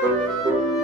Música